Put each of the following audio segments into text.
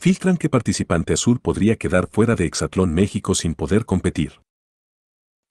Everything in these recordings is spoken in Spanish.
filtran que participante azul podría quedar fuera de Exatlón México sin poder competir.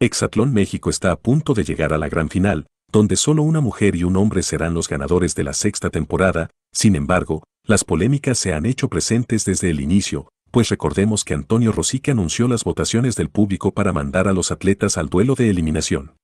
Exatlón México está a punto de llegar a la gran final, donde solo una mujer y un hombre serán los ganadores de la sexta temporada, sin embargo, las polémicas se han hecho presentes desde el inicio, pues recordemos que Antonio Rosique anunció las votaciones del público para mandar a los atletas al duelo de eliminación.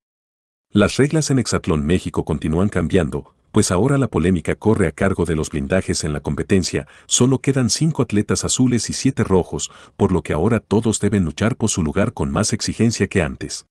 Las reglas en Exatlón México continúan cambiando, pues ahora la polémica corre a cargo de los blindajes en la competencia, solo quedan cinco atletas azules y siete rojos, por lo que ahora todos deben luchar por su lugar con más exigencia que antes.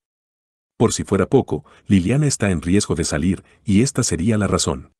Por si fuera poco, Liliana está en riesgo de salir, y esta sería la razón.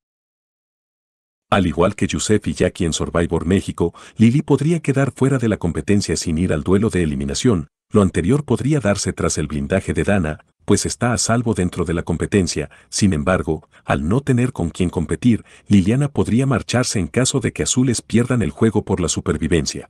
Al igual que Yusef y Jackie en Survivor México, Lili podría quedar fuera de la competencia sin ir al duelo de eliminación, lo anterior podría darse tras el blindaje de Dana, pues está a salvo dentro de la competencia, sin embargo, al no tener con quién competir, Liliana podría marcharse en caso de que Azules pierdan el juego por la supervivencia.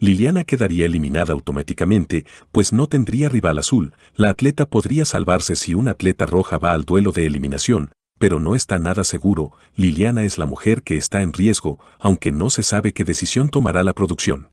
Liliana quedaría eliminada automáticamente, pues no tendría rival azul, la atleta podría salvarse si un atleta roja va al duelo de eliminación, pero no está nada seguro, Liliana es la mujer que está en riesgo, aunque no se sabe qué decisión tomará la producción.